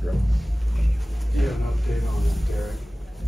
Joe? Do you have an update on Dereck?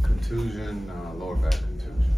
Contusion, uh, lower back contusion.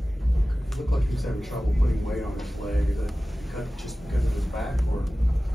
It looked like he was having trouble putting weight on his leg. Is that cut just because of his back or?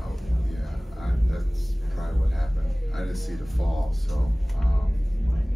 Oh, yeah, I, that's probably what happened. I didn't see the fall, so um,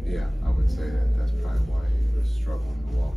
yeah, I would say that that's probably why he was struggling to walk.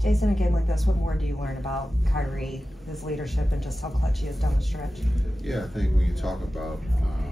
Jason, a game like this, what more do you learn about Kyrie, his leadership, and just how clutch he is down the stretch? Yeah, I think when you talk about um,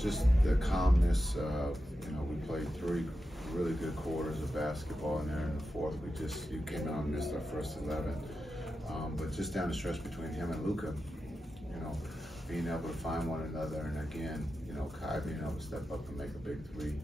just the calmness, uh, you know, we played three really good quarters of basketball, and there in the fourth, we just you came out and missed our first eleven. Um, but just down the stretch between him and Luka, you know, being able to find one another, and again, you know, Kai being able to step up and make a big three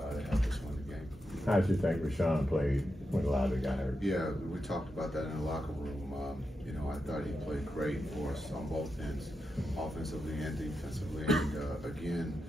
uh, to help us win the game. How did you think Richaun played when Elijah got hurt? Yeah, we talked about that in the locker room. Um, you know, I thought he played great for us on both ends, offensively and defensively. And uh, again,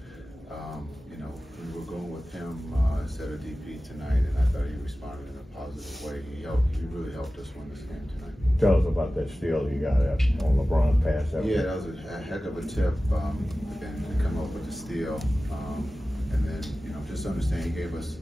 um, you know, we were going with him uh, instead of DP tonight, and I thought he responded in a positive way. He helped. He really helped us win this game tonight. Tell us about that steal you got on LeBron's pass. That yeah, that was a, a, heck of a tip, um, and to come up with the steal, um, and then you know just understand he gave us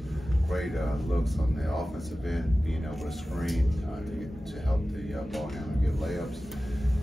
great uh, looks on the offensive end, being able to screen uh, to, get, to help the uh, ball handler get layups.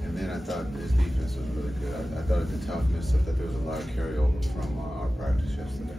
And then I thought his defense was really good. I, I thought at the toughness that there was a lot of carryover from uh, our practice yesterday.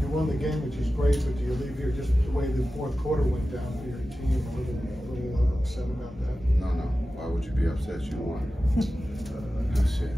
You won the game, which is great, but do you leave here just the way the fourth quarter went down for your team? A little, a little upset about that? No, no. Why would you be upset? You won. uh, shit.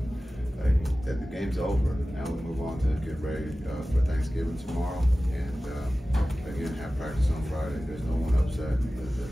Like, that the game's over. Now we move on to get ready uh, for Thanksgiving tomorrow, and uh, again have practice on Friday. There's no one upset.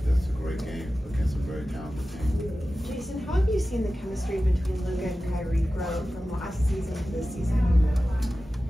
That's a great game against a very talented team. Jason, how have you seen the chemistry between Luka and Kyrie grow from last season to this season?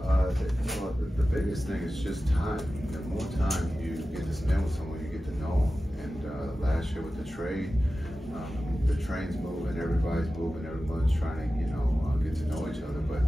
Uh, the, well, the, the, biggest thing is just time. The more time you get to spend with someone, you get to know them. And uh, last year with the trade, um, the train's moving, everybody's moving, everyone's trying to, you know, uh, get to know each other. But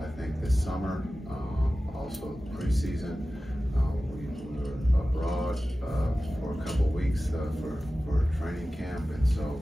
I think this summer, um, also preseason, um, we, we, were abroad uh, for a couple weeks uh, for, for training camp. And so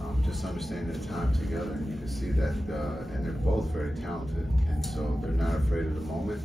um, just understanding the time together, and you can see that, uh, and they're both very talented, and so they're not afraid of the moment.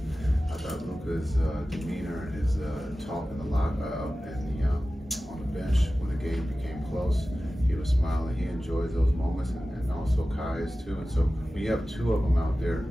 I thought Luka's uh, demeanor and his uh, talk in the lock uh, in the um, on the bench when the game became close, he was smiling. He enjoys those moments, and, and also Kai is too. And so when you have two of them out there,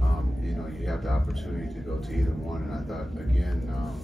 um, you know you have the opportunity to go to either one. And I thought again. Um,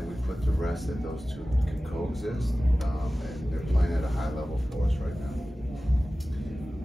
and we put the rest that those two can coexist, um, and they're playing at a high level for us right now.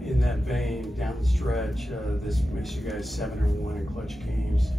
In that vein, down the stretch, uh, this makes you guys seven or one in clutch games.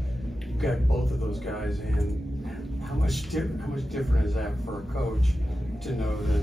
You've got both of those guys in. How much how much different is that for a coach to know that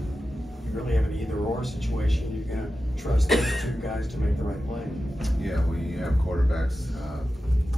really have an either-or situation? You're going to trust those two guys to make the right play. Yeah, when you have quarterbacks uh,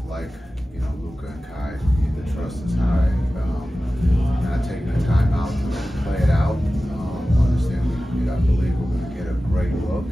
like you know Luka and Kai, the trust is high. Um, not taking the time out to play it out. Um, understand we, I believe we're going to get a great look.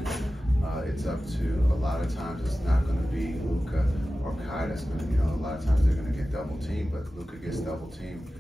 Uh, it's up to a lot of times it's not going to be Luka or Kai that's going to, you know, a lot of times they're going to get double teamed, but Luka gets double teamed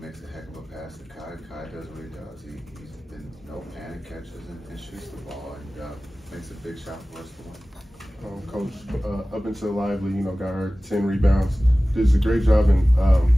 makes a heck of a pass to Kai. Kai does what he does. He, he's been no panic catches and, and shoots the ball and uh, makes a big shot for us to win. Um, Coach, uh, up until Lively, you know, got her 10 rebounds. Does a great job in um,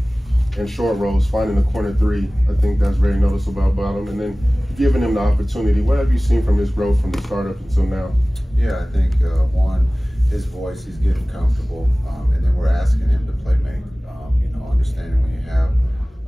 in short rolls, finding the corner three. I think that's very noticeable about him. And then giving him the opportunity. What have you seen from his growth from the start up until now? Yeah, I think uh, one, his voice, he's getting comfortable, um, and then we're asking him to play make. Um, you know, understanding when you have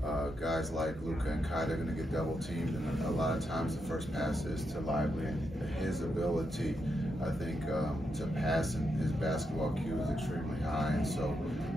uh, guys like Luka and Kai, they're going to get double teamed, and a lot of times the first pass is to Lively, and his ability, I think, um, to pass and his basketball IQ is extremely high, and so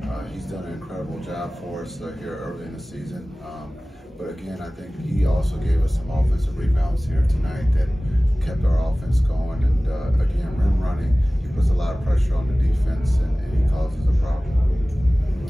uh, he's done an incredible job for us uh, here early in the season. Um, but again, I think he also gave us some offensive rebounds here tonight that kept our offense going. And uh, again, rim running, he puts a lot of pressure on the defense and, and he causes a problem.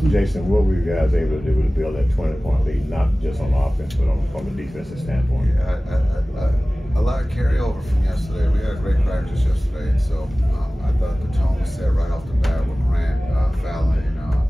Jason, what were you guys able to do to build that 20 point lead, not just on offense, but on, from a defensive standpoint? Yeah, I, I, I, a lot of carryover from yesterday. We had a great practice yesterday, and so um, I thought the tone was set right off the bat with Grant, uh, Fallon, uh,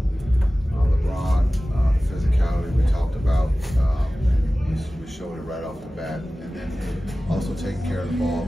uh, LeBron, uh, physicality we talked about. Um, we, we showed it right off the bat, and then also taking care of the ball.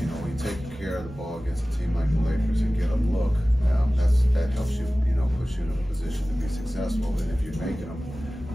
You know, you take care of the ball against a team like the Lakers and get a look, um, that's that helps you, you push you in a position to be successful. And if you're making them,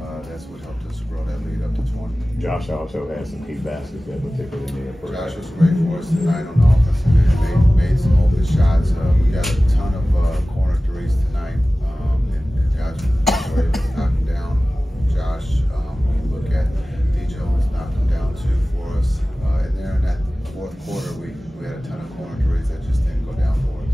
uh, that's what helped us grow that lead up to 20. Josh also had some key baskets in particular in there. for Josh was great for us tonight on offense. and made, made some open shots. Uh, we got a ton of uh, corner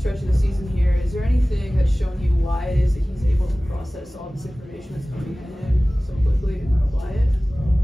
stretch of the season here, is there anything that's shown you why it is that he's able to process all this information that's coming at him so quickly and apply it?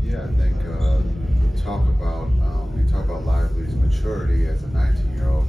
Yeah, I think uh, we talk about um, we talk about Lively's maturity as a 19-year-old,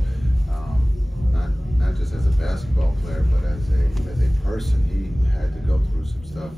um, not not just as a basketball player, but as a as a person. He had to go through some stuff.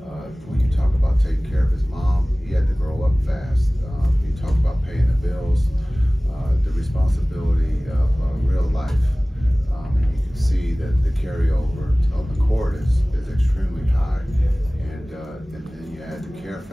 Uh, when you talk about taking care of his mom,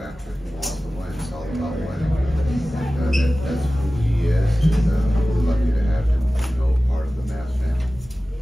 add the care factor. He wants to win. It's all about winning. And uh, that, that's who he is. And uh, we're lucky to have him, you know, part of the Mavs family.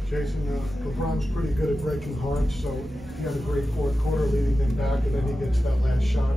Jason, uh, LeBron's pretty good at breaking hearts, so he had a great fourth quarter leading them back, and then he gets that last shot.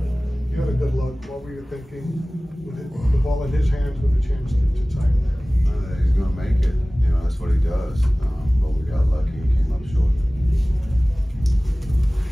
You had a good look. What were you thinking with it, the ball in his hands with a chance to, to tie it? Uh, he's going to make it. You know, that's what he does. Um, but we got lucky. He came up short.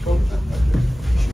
Coach,